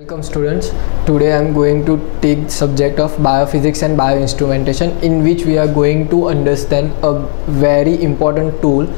Welcome students. Today I am going to take subject of biophysics and bioinstrumentation in which we are going to understand a very important tool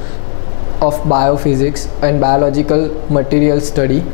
of biophysics and biological material study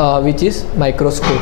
uh, which is microscope.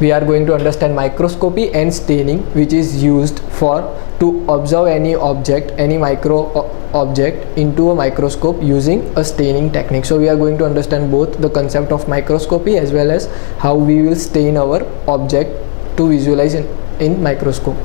We are going to understand microscopy and staining which is used for to observe any object any micro object into a microscope using a staining technique. So we are going to understand both the concept of microscopy as well as how we will stain our object to visualize in, in microscope.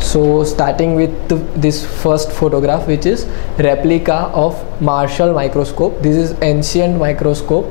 So starting with the, this first photograph which is replica of marshall microscope. This is ancient microscope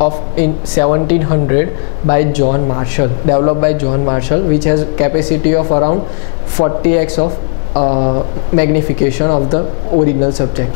of in 1700 by john marshall developed by john marshall which has capacity of around 40x of uh, magnification of the original subject.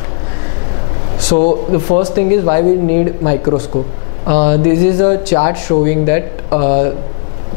So the first thing is why we need microscope. Uh, this is a chart showing that uh,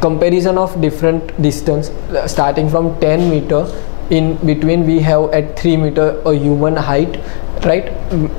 comparison of different distance starting from 10 meter in between we have at 3 meter a human height right?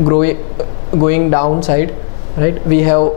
Growing going downside right? We have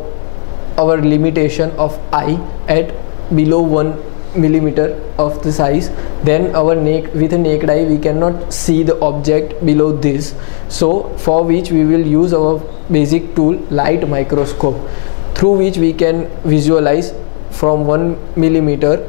our limitation of eye at below 1 millimeter of the size then our neck with a naked eye we cannot see the object below this. So for which we will use our basic tool light microscope through which we can visualize from 1 millimeter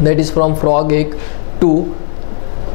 that is from frog egg to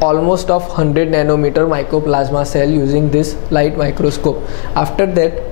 almost of 100 nanometer mycoplasma cell using this light microscope. After that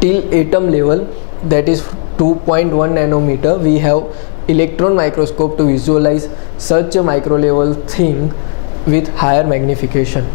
till atom level that is 2.1 nanometer we have electron microscope to visualize such a micro level thing with higher magnification.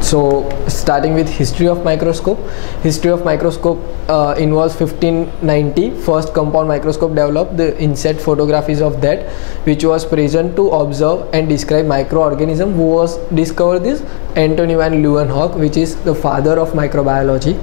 So starting with history of microscope. History of microscope uh, involves 1590 first compound microscope developed the inset photographies of that which was present to observe and describe microorganism who was discovered this? Antony van Leeuwenhoek which is the father of microbiology.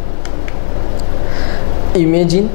Imaging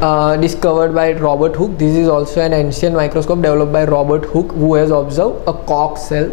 uh, discovered by Robert Hooke. This is also an ancient microscope developed by Robert Hooke who has observed a cork cell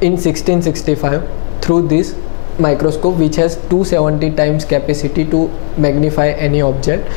in 1665 through this microscope which has 270 times capacity to magnify any object.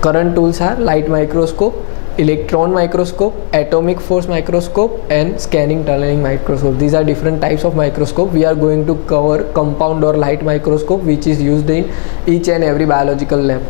Current tools are light microscope, electron microscope, atomic force microscope and scanning tunneling microscope. These are different types of microscope. We are going to cover compound or light microscope which is used in each and every biological lab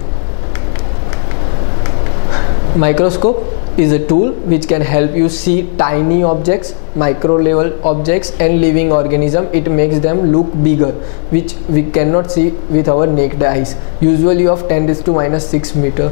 microscope is a tool which can help you see tiny objects micro level objects and living organism. It makes them look bigger which we cannot see with our naked eyes usually of 10 to minus 6 meter.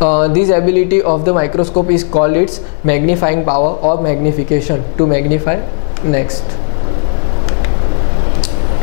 Uh, this ability of the microscope is called its magnifying power or magnification. To magnify next.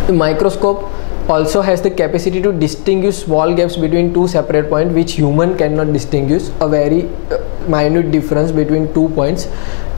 The microscope also has the capacity to distinguish small gaps between two separate points which human cannot distinguish. A very uh, minute difference between two points.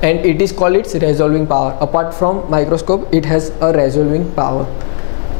And it is called its resolving power. Apart from microscope it has a resolving power.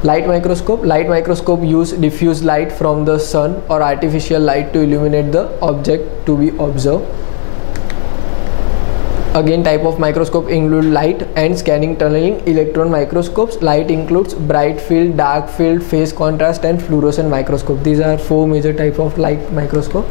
Light microscope. Light microscope use diffuse light from the sun or artificial light to illuminate the object to be observed again type of microscope include light and scanning tunneling electron microscopes. Light includes bright field dark field phase contrast and fluorescent microscope. These are four major type of light microscope.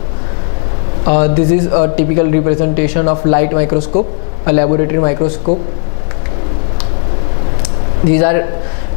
Uh, this is a typical representation of light microscope a laboratory microscope. These are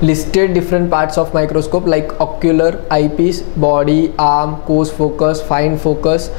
listed different parts of microscope like ocular eyepiece body arm coarse focus fine focus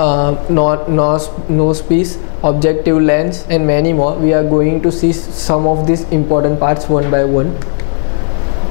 uh, nose, piece objective lens and many more. We are going to see some of these important parts one by one.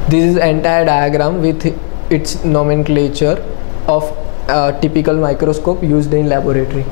This is entire diagram with its nomenclature of a typical microscope used in laboratory.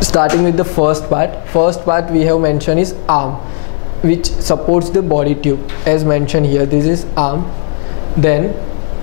Starting with the first part. First part we have mentioned is arm which supports the body tube as mentioned here. This is arm. Then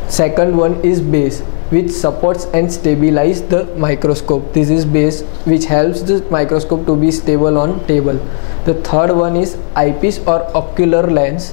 second one is base which supports and stabilize the microscope. This is base which helps the microscope to be stable on table. The third one is eyepiece or ocular lens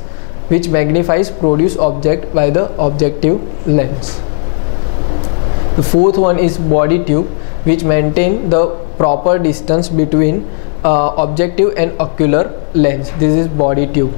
which magnifies produce object by the objective lens. The fourth one is body tube which maintain the proper distance between uh, objective and ocular lens. This is body tube.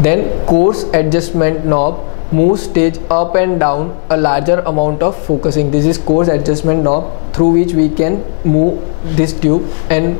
Then coarse adjustment knob move stage up and down a larger amount of focusing. This is coarse adjustment knob through which we can move this tube and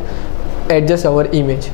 adjust our image.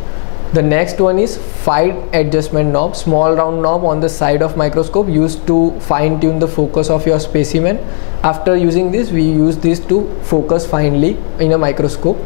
The next one is fine adjustment knob. Small round knob on the side of microscope used to fine tune the focus of your specimen. After using this we use this to focus finely in a microscope.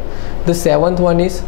The seventh one is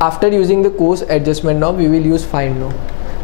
after using the coarse adjustment knob we will use fine knob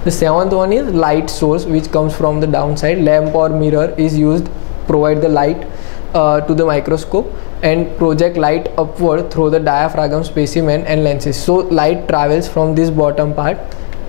the seventh one is light source which comes from the downside. Lamp or mirror is used to provide the light uh, to the microscope and project light upward through the diaphragm specimen and lenses. So light travels from this bottom part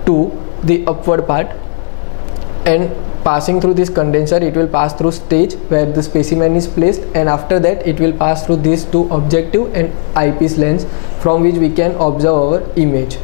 to the upward part and passing through this condenser it will pass through stage where the specimen is placed and after that it will pass through these two objective and eyepiece lens from which we can observe our image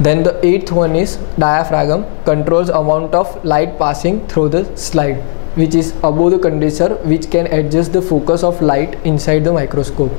then the eighth one is diaphragm controls amount of light passing through the slide which is above the condenser which can adjust the focus of light inside the microscope.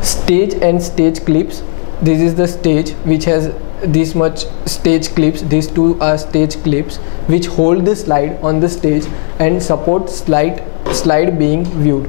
Stage and stage clips. This is the stage which has this much stage clips. These two are stage clips which hold the slide on the stage and support slide slide being viewed.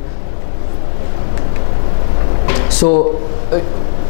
So uh,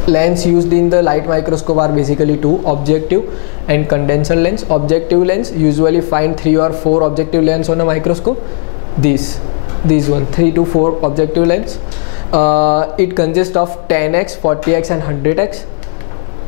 lens used in the light microscope are basically two objective and condenser lens. Objective lens usually find three or four objective lens on a microscope. This this one three to four objective lens. Uh, it consists of 10x 40x and 100x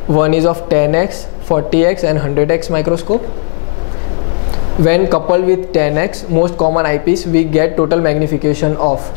one is of 10x 40x and 100x microscope. When coupled with 10x most common eyepiece we get total magnification of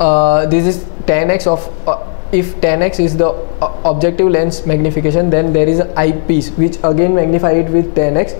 uh, this is 10x of uh, if 10x is the uh, objective lens magnification then there is an eyepiece which again magnify it with 10x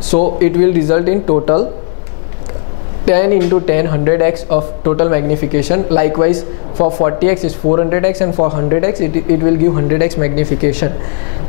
so it will result in total 10 into 10 100x of total magnification. Likewise for 40x is 400x and for 100x it, it will give 100x magnification.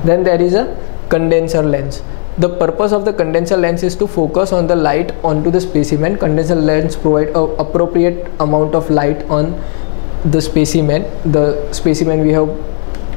Then there is a condenser lens. The purpose of the condenser lens is to focus on the light onto the specimen. Condenser lens provide a appropriate amount of light on the specimen the specimen we have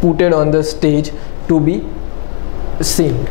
putted on the stage to be seen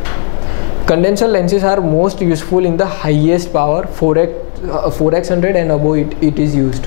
condenser lenses are most useful in the highest power 4x uh, 4x100 and above it, it is used.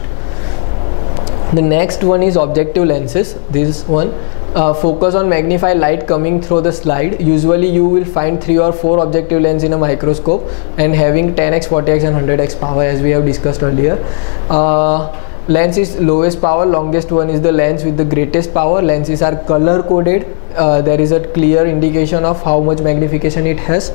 The next one is objective lenses. This one uh, focus on magnify light coming through the slide. Usually you will find three or four objective lens in a microscope and having 10x 40x and 100x power as we have discussed earlier. Uh, lens is lowest power longest one is the lens with the greatest power. Lenses are color coded. Uh, there is a clear indication of how much magnification it has.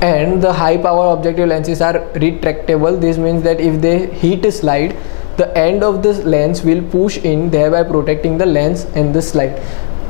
And the high power objective lenses are retractable. This means that if they hit a slide the end of the lens will push in thereby protecting the lens and the slide.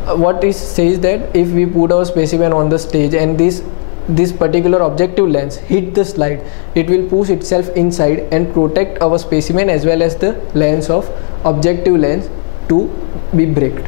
Uh, what it says that if we put our specimen on the stage and this this particular objective lens hit the slide. It will push itself inside and protect our specimen as well as the lens of objective lens to be bricked.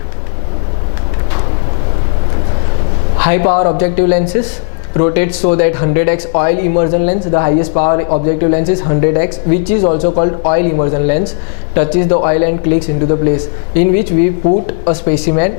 High power objective lenses rotate so that 100x oil immersion lens the highest power objective lens is 100x which is also called oil immersion lens touches the oil and clicks into the place in which we put a specimen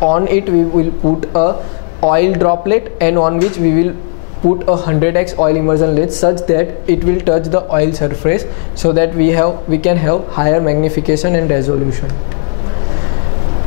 on it we will put a oil droplet and on which we will put a 100x oil immersion lens such that it will touch the oil surface so that we have we can have higher magnification and resolution.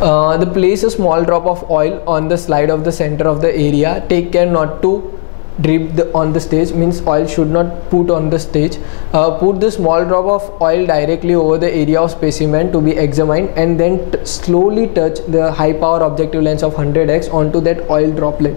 Uh, the place a small drop of oil on the slide of the center of the area. Take care not to drip the, on the stage means oil should not put on the stage. Uh, put the small drop of oil directly over the area of specimen to be examined and then slowly touch the high power objective lens of 100x onto that oil droplet.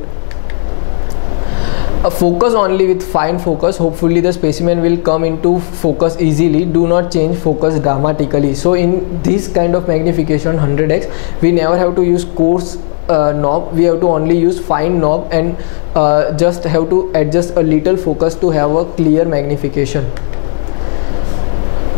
Uh, focus only with fine focus. Hopefully the specimen will come into focus easily. Do not change focus dramatically. So in this kind of magnification 100x we never have to use coarse uh, knob. We have to only use fine knob and uh, just have to adjust a little focus to have a clear magnification.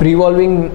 Revolving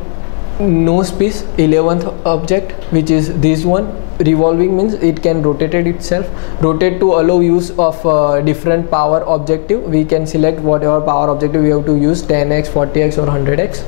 nose piece 11th object which is this one. Revolving means it can rotate it itself. Rotate to allow use of uh, different power objective. We can select whatever power objective we have to use 10x 40x or 100x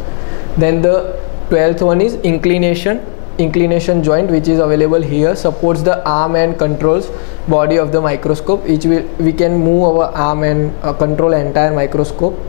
then the 12th one is inclination inclination joint which is available here supports the arm and controls body of the microscope which will we can move our arm and uh, control entire microscope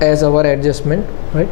as our adjustment right?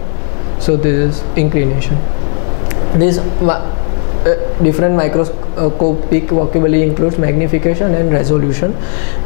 So this is inclination. This different microscopic vocabulary includes magnification and resolution.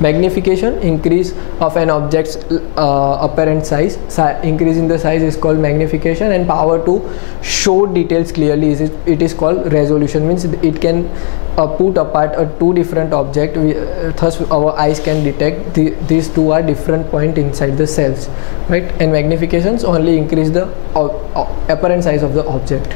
Magnification increase of an object's uh, apparent size. Si increase in the size is called magnification and power to show details clearly is it, it is called resolution means it can uh, put apart a two different object we, uh, thus our eyes can detect the, these two are different point inside the cells right and magnifications only increase the uh, apparent size of the object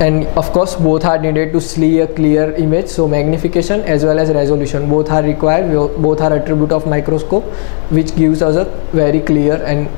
and of course both are needed to see a clear image so magnification as well as resolution. Both are required both are attribute of microscope which gives us a very clear and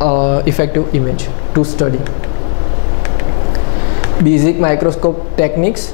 uh, effective image to study. Basic microscope techniques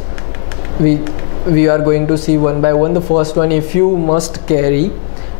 we we are going to see one by one. The first one if you must carry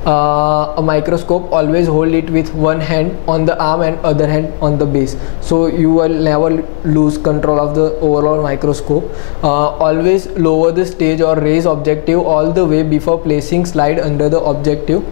uh, a microscope always hold it with one hand on the arm and other hand on the base. So you will never lose control of the overall microscope. Uh, always lower the stage or raise objective all the way before placing slide under the objective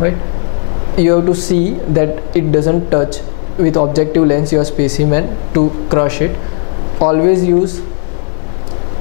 right? You have to see that it doesn't touch with objective lens your specimen to crush it. Always use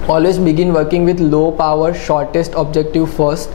always begin working with low power shortest objective first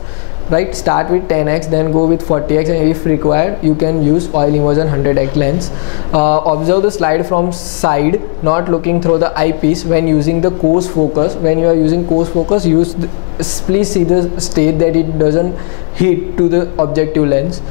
right? Start with 10x then go with 40x and if required you can use oil immersion 100x lens. Uh, observe the slide from side not looking through the eyepiece. When using the coarse focus when you are using coarse focus use the, please see the state that it doesn't hit to the objective lens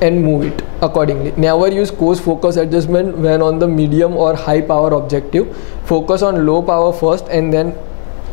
and move it accordingly. Never use coarse focus adjustment when on the medium or high power objective. Focus on low power first and then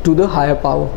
to the higher power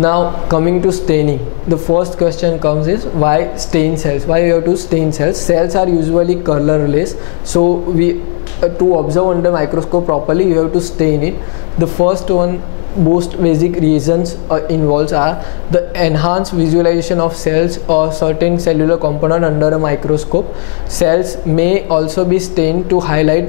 now coming to staining. The first question comes is why stain cells? Why you have to stain cells? Cells are usually colorless. So we uh, to observe under microscope properly you have to stain it. The first one most basic reasons uh, involves are the enhanced visualization of cells or certain cellular component under a microscope. Cells may also be stained to highlight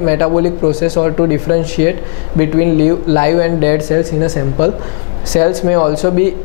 metabolic process or to differentiate between live and dead cells in a sample Cells may also be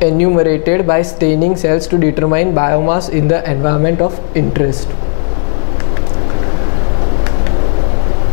enumerated by staining cells to determine biomass in the environment of interest.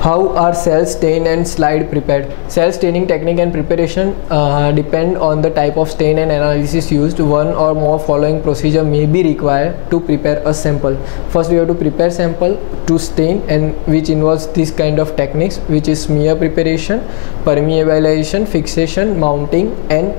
How are cells stained and slide prepared? Cell staining technique and preparation uh, depend on the type of stain and analysis used. One or more following procedure may be required to prepare a sample. First, we have to prepare sample to stain and which involves this kind of techniques which is smear preparation, permeabilization, fixation, mounting and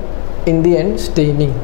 in the end staining.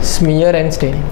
Smear and staining.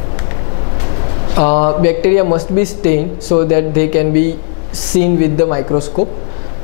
Uh, bacteria must be stained so that they can be seen with the microscope.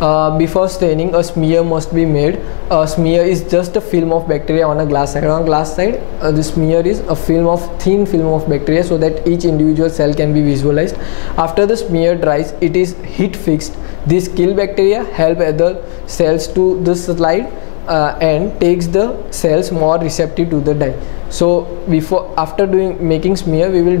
Uh, before staining, a smear must be made. A smear is just a film of bacteria on a glass side. On glass side, uh, the smear is a film of thin film of bacteria so that each individual cell can be visualized. After the smear dries, it is heat fixed. This kill bacteria, help other cells to the slide uh, and takes the cells more receptive to the dye. So before after doing making smear, we will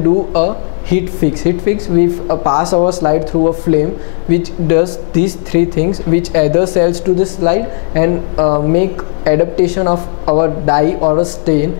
do a heat fix. Heat fix we uh, pass our slide through a flame which does these three things which either cells to the slide and uh, make adaptation of our dye or a stain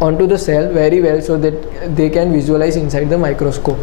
onto the cell very well so that they can visualize inside the microscope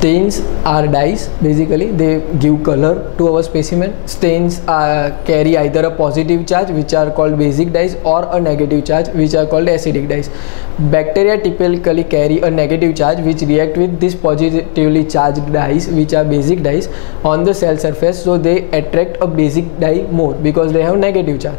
stains are dyes basically. They give color to our specimen. Stains uh, carry either a positive charge which are called basic dyes or a negative charge which are called acidic dyes. Bacteria typically carry a negative charge which react with these positively charged dyes which are basic dyes on the cell surface. So they attract a basic dye more because they have negative charge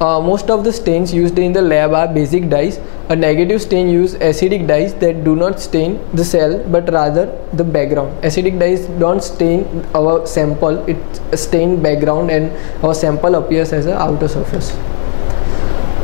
uh, most of the stains used in the lab are basic dyes. A negative stain use acidic dyes that do not stain the cell but rather the background. Acidic dyes don't stain our sample, it stain background and our sample appears as a outer surface.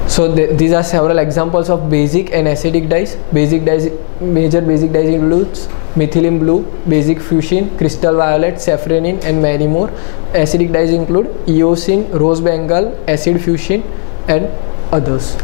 So th these are several examples of basic and acidic dyes. Basic dyes, major basic dyes includes methylene blue, basic fuchsin, crystal violet, safranin and many more. Acidic dyes include eosin, rose bengal, acid fuchsin and others.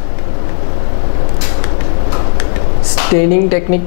Staining technique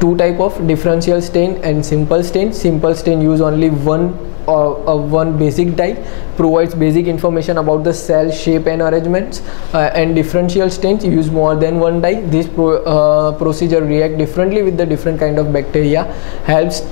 two type of differential stain and simple stain simple stain use only one one basic dye provides basic information about the cell shape and arrangements uh, and differential stains use more than one dye this pro, uh, procedure react differently with the different kind of bacteria helps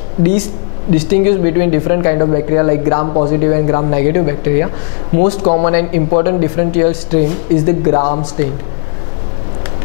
distinguish between different kind of bacteria like gram positive and gram negative bacteria. Most common and important differential stain is the gram stain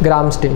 gram stain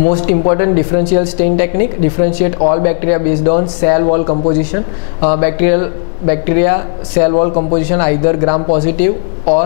most important differential stain technique differentiate all bacteria based on cell wall composition. Uh, bacterial bacteria cell wall composition either gram positive or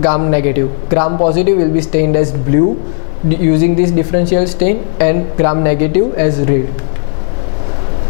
gram negative. Gram positive will be stained as blue using this differential stain and gram negative as red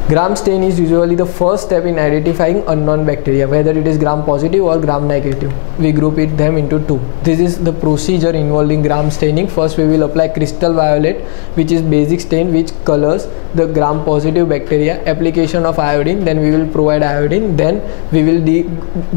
Gram stain is usually the first step in identifying unknown bacteria, whether it is gram positive or gram negative. We group it them into two. This is the procedure involving gram staining. First, we will apply crystal violet, which is basic stain which colors the gram positive bacteria. Application of iodine, then we will provide iodine. Then we will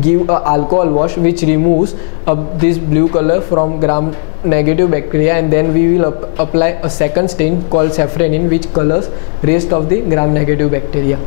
give a alcohol wash which removes uh, this blue color from gram negative bacteria and then we will ap apply a second stain called safranin which colors rest of the gram negative bacteria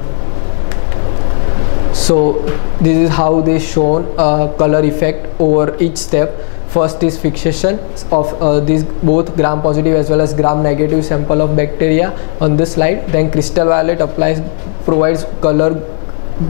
so this is how they shown a color effect over each step first is fixation of uh, these both gram positive as well as gram negative sample of bacteria on this slide. Then crystal violet applies provides color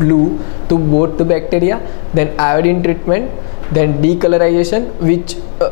blue to both the bacteria. Then iodine treatment. Then decolorization which uh,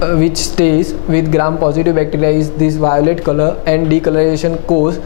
uh, which stays with gram positive bacteria is this violet color and decolorization cause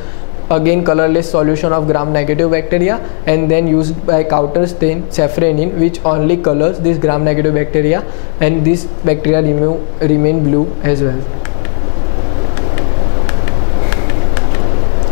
again colorless solution of gram negative bacteria and then used by counter stain safranin which only colors this gram negative bacteria and this bacteria remove, remain blue as well.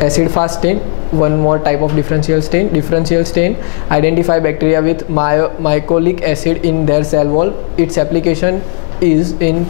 Acid fast stain one more type of differential stain. Differential stain identify bacteria with my mycolic acid in their cell wall. Its application is in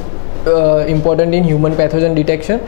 uh, important in human pathogen detection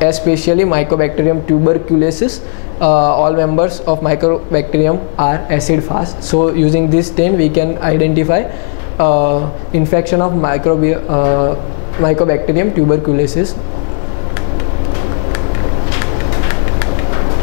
especially mycobacterium tuberculosis uh, all members of mycobacterium are acid fast. So using this stain we can identify uh, infection of microbi uh, mycobacterium tuberculosis.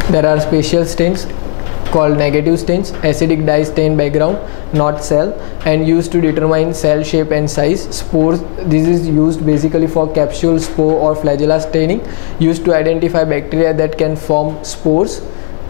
There are special stains called negative stains acidic dye stain background not cell and used to determine cell shape and size. Spores this is used basically for capsule spore or flagella staining. Used to identify bacteria that can form spores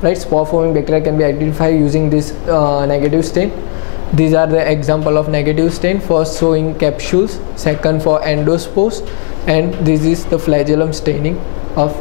right? Spore forming bacteria can be identified using this uh, negative stain. These are the example of negative stain first showing capsules second for endospores and this is the flagellum staining of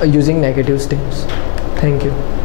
uh, using negative stains. Thank you